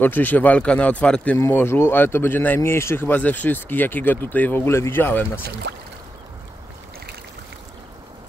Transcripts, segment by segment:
toczy się walka na otwartym morzu, ale to będzie najmniejszy chyba ze wszystkich, jakiego tutaj w ogóle widziałem na samym.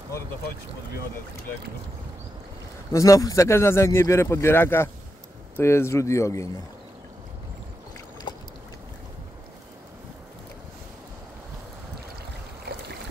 Może dochodź podbiorę. No znowu, za każdym razem jak nie biorę podbieraka, to jest rzut i ogień. No.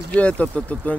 Gdzie to, to, to, to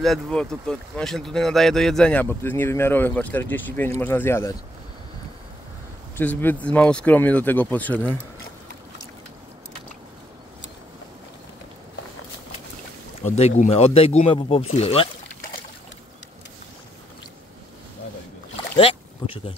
ledwo, to, to, on się tutaj nadaje do jedzenia, bo to jest niewymiarowe, chyba 45 można zjadać. Czy zbyt mało skromnie do tego podszedłem? Oddaj gumę, oddaj gumę, bo popsuję. Łe. E, poczekaj.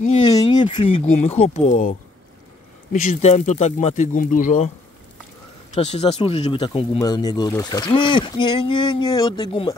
Nie, nie psuj mi gumy, chłopok. Myślisz, że ten to tak ma tych gum dużo? Trzeba się zasłużyć, żeby taką gumę od niego dostać. Nie, nie, nie, nie, oddaj gumę.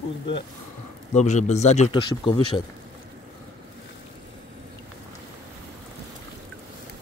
Kurde. Dobrze, bez zadzior to szybko wyszedł.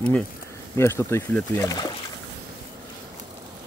Mie- Mierz to tutaj filetujemy.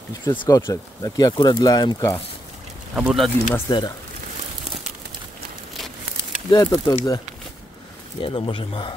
Jakiś przedskoczek. Taki akurat dla MK. Albo dla Dealmastera. Gdzie to to ze? Nie no, może ma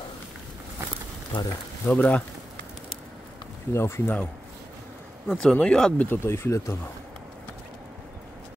parę. Dobra. Finał, finał. No co, no i by to to i filetował.